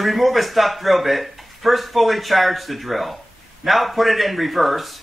To remove a stuck drill bit, first fully charge the drill. Now put it in reverse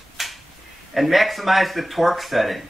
and maximize the torque setting.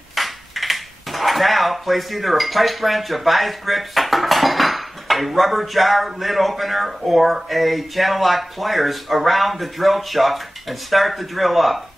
Now place either a pipe wrench, a vise grips, a rubber jar lid opener, or a channel lock pliers around the drill chuck and start the drill up.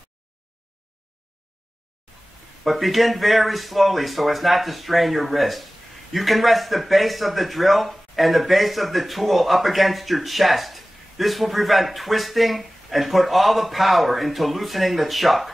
But begin very slowly so as not to strain your wrist. You can rest the base of the drill and the base of the tool up against your chest. This will prevent twisting and put all the power into loosening the chuck.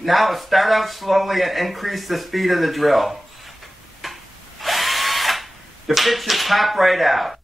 Now start out slowly and increase the speed of the drill. The bit should pop right out.